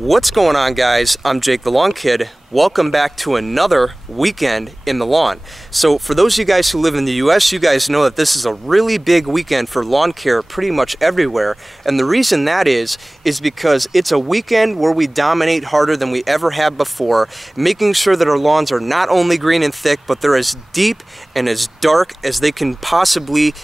What's going on guys? I'm Jake the Lawn Kid. Welcome back to another weekend in the lawn. So for those of you guys who live in the US, you guys know that this is a really big weekend for lawn care pretty much everywhere. And the reason that is, is because it's a weekend where we dominate harder than we ever have before, making sure that our lawns are not only green and thick, but they're as deep and as dark as they can possibly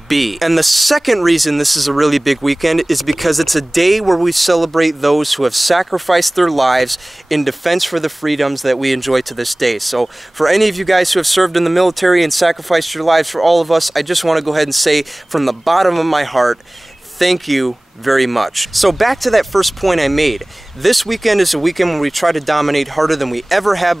be. And the second reason this is a really big weekend is because it's a day where we celebrate those who have sacrificed their lives in defense for the freedom that we enjoy to this day. So for any of you guys who have served in the military and sacrificed your lives for all of us, I just want to go ahead and say from the bottom of my heart, thank you very much. So back to that first point I made. This weekend is a weekend where we try to dominate harder than we ever have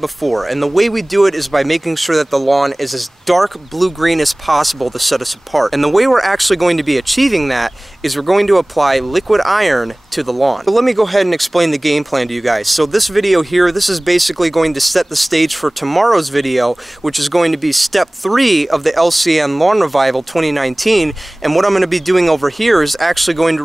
before. And the way we do it is by making sure that the lawn is as dark blue-green as possible to set us apart. And the way we're actually going to be achieving that is we're going to apply liquid iron to the lawn. But let me go ahead and explain the game plan to you guys. So this video here, this is basically going to set the stage for tomorrow's video, which is going to be step three of the LCN Lawn Revival 2019. And what I'm going to be doing over here is actually going to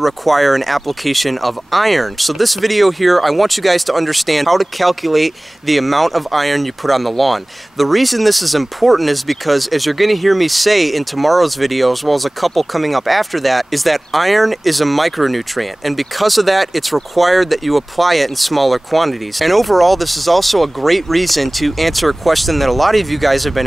require an application of iron. So this video here, I want you guys to understand how to calculate the amount of iron you put on the lawn. The reason this is important is because as you're gonna hear me say in tomorrow's video, as well as a couple coming up after that, is that iron is a micronutrient. And because of that, it's required that you apply it in smaller quantities. And overall, this is also a great reason to answer a question that a lot of you guys have been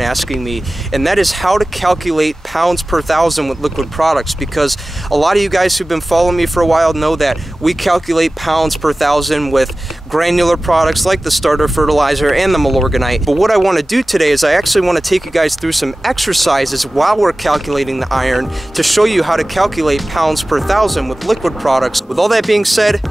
asking me, and that is how to calculate pounds per thousand with liquid products. Because a lot of you guys who've been following me for a while know that we calculate pounds per thousand with granular products like the starter fertilizer and the Milorganite. But what I want to do today is I actually want to take you guys through some exercises while we're calculating the iron to show you how to calculate pounds per thousand with liquid products. With all that being said,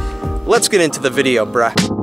let's get into the video, bruh.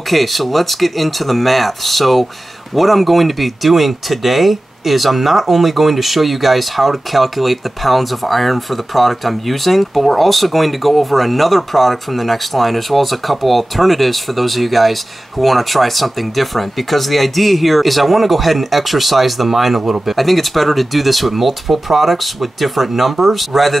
Okay, so let's get into the math. So what I'm going to be doing today is I'm not only going to show you guys how to calculate the pounds of iron for the product I'm using, but we're also going to go over another product from the next line as well as a couple alternatives for those of you guys who want to try something different. Because the idea here is I want to go ahead and exercise the mind a little bit. I think it's better to do this with multiple products with different numbers rather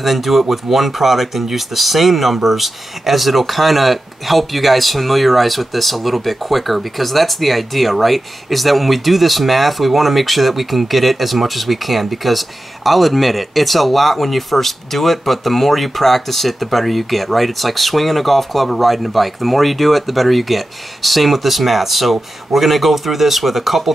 than do it with one product and use the same numbers as it'll kind of help you guys familiarize with this a little bit quicker because that's the idea, right? Is that when we do this math, we want to make sure that we can get it as much as we can because I'll admit it, it's a lot when you first do it, but the more you practice it, the better you get, right? It's like swinging a golf club or riding a bike. The more you do it, the better you get. Same with this math. So we're going to go through this with a couple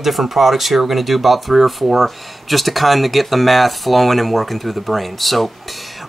different products here. We're going to do about three or four just to kind of get the math flowing and working through the brain. So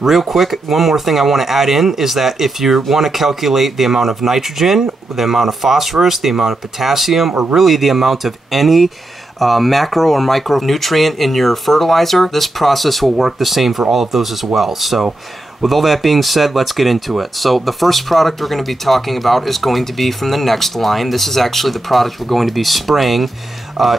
Real quick, one more thing I want to add in is that if you want to calculate the amount of nitrogen, the amount of phosphorus, the amount of potassium, or really the amount of any uh, macro or micronutrient in your fertilizer, this process will work the same for all of those as well. So with all that being said, let's get into it. So the first product we're going to be talking about is going to be from the next line. This is actually the product we're going to be spraying uh,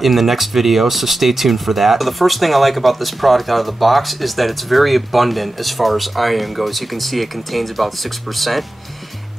in the next video, so stay tuned for that. The first thing I like about this product out of the box is that it's very abundant as far as iron goes. You can see it contains about 6%.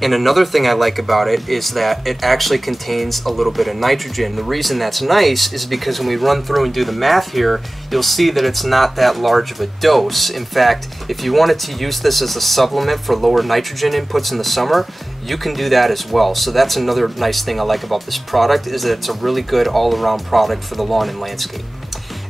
And another thing I like about it is that it actually contains a little bit of nitrogen. The reason that's nice is because when we run through and do the math here, you'll see that it's not that large of a dose. In fact, if you wanted to use this as a supplement for lower nitrogen inputs in the summer, you can do that as well. So that's another nice thing I like about this product is that it's a really good all-around product for the lawn and landscape.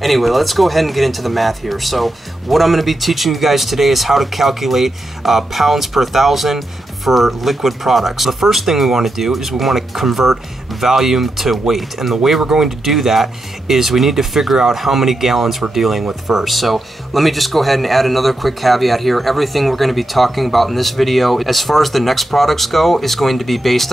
Anyway, let's go ahead and get into the math here. So what I'm going to be teaching you guys today is how to calculate uh, pounds per thousand for liquid products. The first thing we want to do is we want to convert volume to weight. And the way we're going to do that is we need to figure out how many gallons we're dealing with first. So let me just go ahead and add another quick caveat here. Everything we're going to be talking about in this video, as far as the next products go, is going to be based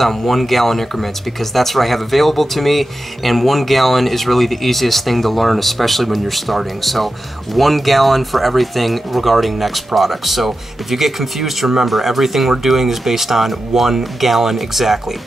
on one gallon increments because that's what I have available to me. And one gallon is really the easiest thing to learn, especially when you're starting. So one gallon for everything regarding next products. So if you get confused, remember everything we're doing is based on one gallon exactly.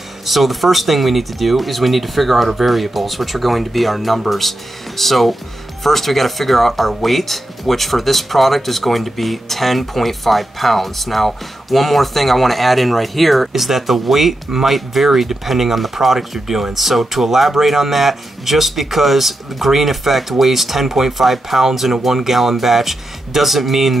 So the first thing we need to do is we need to figure out our variables, which are going to be our numbers. So First, we got to figure out our weight, which for this product is going to be 10.5 pounds. Now, one more thing I want to add in right here is that the weight might vary depending on the product you're doing. So to elaborate on that, just because the Green Effect weighs 10.5 pounds in a one gallon batch doesn't mean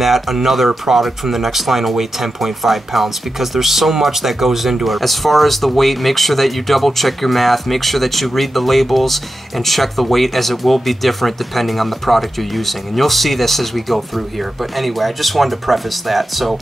that another product from the next line will weigh 10.5 pounds because there's so much that goes into it. As far as the weight, make sure that you double check your math, make sure that you read the labels and check the weight as it will be different depending on the product you're using. And you'll see this as we go through here. But anyway, I just wanted to preface that. So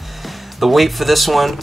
the weight for this one,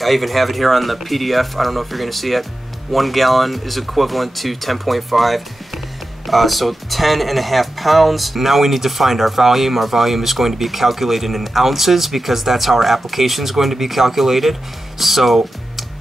I even have it here on the PDF. I don't know if you're going to see it. One gallon is equivalent to 10.5. Uh, so 10 and a half pounds. Now we need to find our volume. Our volume is going to be calculated in ounces because that's how our application is going to be calculated. So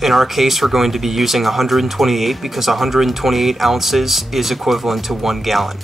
in our case, we're going to be using 128 because 128 ounces is equivalent to one gallon.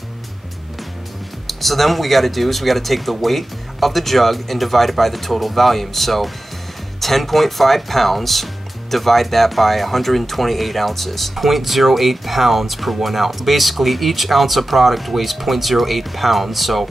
So then what we got to do is we got to take the weight of the jug and divide it by the total volume. So 10.5 pounds, divide that by 128 ounces. 0.08 pounds per one ounce. Basically, each ounce of product weighs 0.08 pounds, so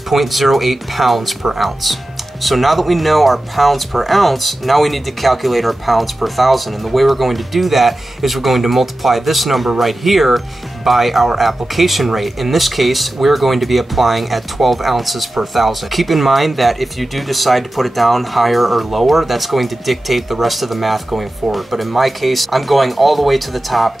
0.08 pounds per ounce. So now that we know our pounds per ounce, now we need to calculate our pounds per thousand. And the way we're going to do that is we're going to multiply this number right here by our application rate. In this case, we're going to be applying at 12 ounces per thousand. Keep in mind that if you do decide to put it down higher or lower, that's going to dictate the rest of the math going forward. But in my case, I'm going all the way to the top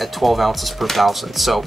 at 12 ounces per thousand. So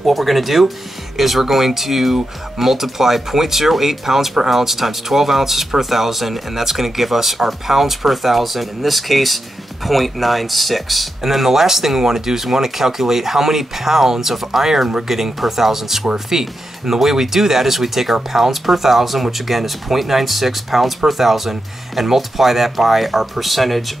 what we're going to do is we're going to multiply 0.08 pounds per ounce times 12 ounces per thousand, and that's going to give us our pounds per thousand. In this case, 0.96. And then the last thing we want to do is we want to calculate how many pounds of iron we're getting per thousand square feet. And the way we do that is we take our pounds per thousand, which again is 0.96 pounds per thousand, and multiply that by our percentage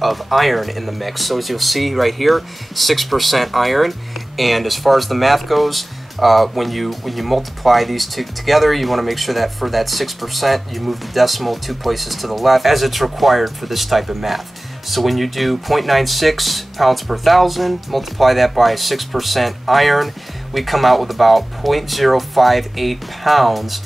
of iron in the mix. So as you'll see right here, 6% iron. And as far as the math goes, uh, when you when you multiply these two together, you want to make sure that for that 6%, you move the decimal two places to the left as it's required for this type of math. So when you do 0.96 pounds per thousand, multiply that by 6% iron, we come out with about 0.058 pounds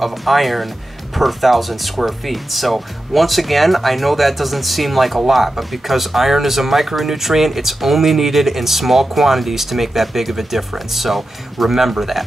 of iron per thousand square feet. So once again, I know that doesn't seem like a lot, but because iron is a micronutrient, it's only needed in small quantities to make that big of a difference. So remember that.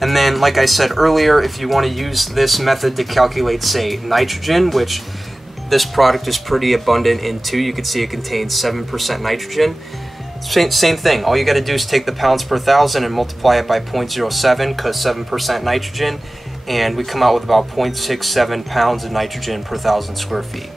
And then, like I said earlier, if you want to use this method to calculate, say, nitrogen, which this product is pretty abundant in too, you can see it contains 7% nitrogen. Same, same thing, all you got to do is take the pounds per thousand and multiply it by 0.07 because 7% nitrogen and we come out with about 0.67 pounds of nitrogen per thousand square feet.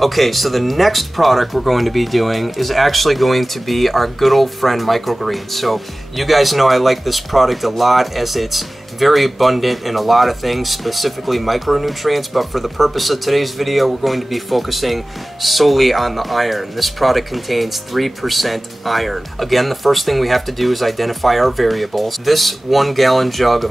Okay, so the next product we're going to be doing is actually going to be our good old friend microgreen. So you guys know I like this product a lot as it's very abundant in a lot of things, specifically micronutrients, but for the purpose of today's video, we're going to be focusing solely on the iron. This product contains 3% iron. Again, the first thing we have to do is identify our variables. This one gallon jug of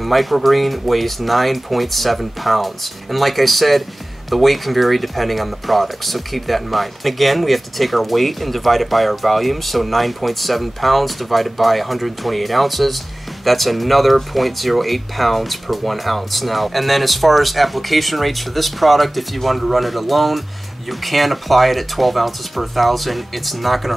microgreen weighs 9.7 pounds. And like I said, the weight can vary depending on the product, so keep that in mind. Again, we have to take our weight and divide it by our volume, so 9.7 pounds divided by 128 ounces that's another 0.08 pounds per one ounce. Now, and then as far as application rates for this product, if you wanted to run it alone, you can apply it at 12 ounces per thousand. It's not going to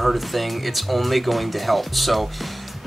hurt a thing. It's only going to help. So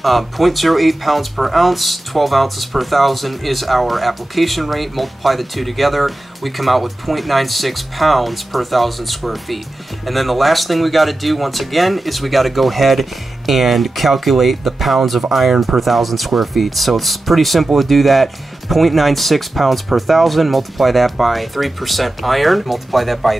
um, 0.08 pounds per ounce, 12 ounces per thousand is our application rate. Multiply the two together, we come out with 0.96 pounds per thousand square feet. And then the last thing we got to do once again is we got to go ahead and calculate the pounds of iron per thousand square feet. So it's pretty simple to do that. 0.96 pounds per thousand, multiply that by 3% iron, multiply that by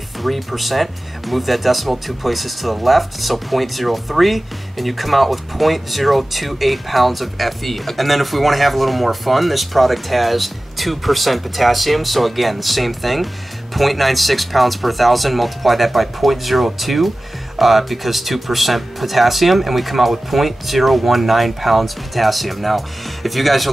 3%, move that decimal two places to the left, so 0.03, and you come out with 0.028 pounds of Fe. And then if we want to have a little more fun, this product has 2% potassium, so again, same thing. 0.96 pounds per thousand, multiply that by 0.02 uh, because 2% potassium, and we come out with 0.019 pounds potassium. Now, if you guys are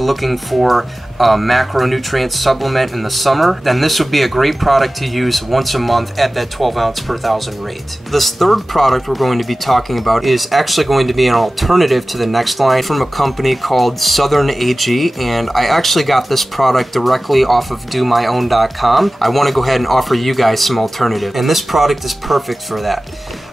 looking for uh, macronutrient supplement in the summer, then this would be a great product to use once a month at that 12 ounce per thousand rate. This third product we're going to be talking about is actually going to be an alternative to the next line from a company called Southern AG, and I actually got this product directly off of domyown.com. I want to go ahead and offer you guys some alternative, and this product is perfect for that.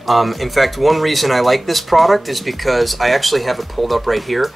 Um, in fact, one reason I like this product is because I actually have it pulled up right here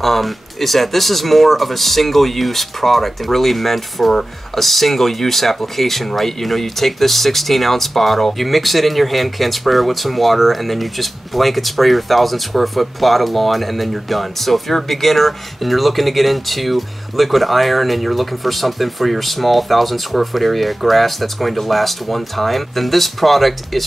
um, is that this is more of a single-use product and really meant for a single-use application, right? You know, you take this 16-ounce bottle, you mix it in your hand can sprayer with some water, and then you just blanket spray your 1,000 square foot plot of lawn, and then you're done. So if you're a beginner and you're looking to get into liquid iron and you're looking for something for your small 1,000 square foot area of grass that's going to last one time, then this product is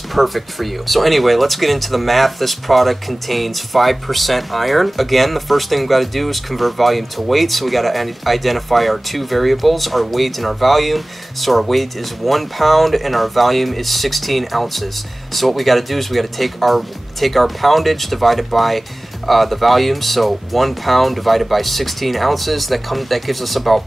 perfect for you. So anyway, let's get into the math. This product contains 5% iron. Again, the first thing we've got to do is convert volume to weight. So we got to identify our two variables, our weight and our volume. So our weight is one pound and our volume is 16 ounces. So what we got to do is we got to take our take our poundage divided by uh, the volume, so one pound divided by 16 ounces, that comes that gives us about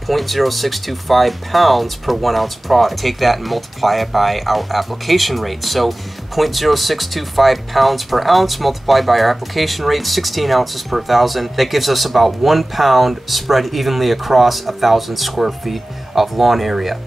0.0625 pounds per one ounce product. Take that and multiply it by our application rate. So 0.0625 pounds per ounce multiplied by our application rate, 16 ounces per thousand. That gives us about one pound spread evenly across a thousand square feet of lawn area.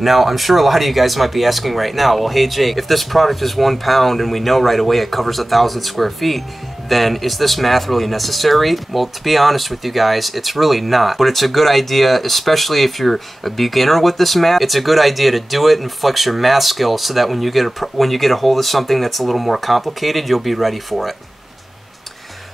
Now, I'm sure a lot of you guys might be asking right now, well, hey Jake, if this product is one pound and we know right away it covers a thousand square feet, then is this math really necessary? Well, to be honest with you guys, it's really not. But it's a good idea, especially if you're a beginner with this math, it's a good idea to do it and flex your math skills so that when you get a, when you get a hold of something that's a little more complicated, you'll be ready for it.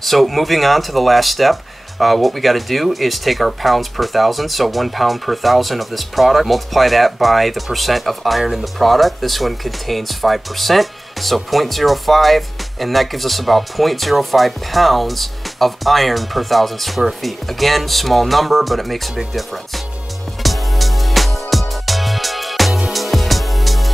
So moving on to the last step, uh, what we got to do is take our pounds per thousand, so one pound per thousand of this product, multiply that by the percent of iron in the product. This one contains 5%, so 0.05 and that gives us about 0.05 pounds of iron per thousand square feet. Again, small number, but it makes a big difference.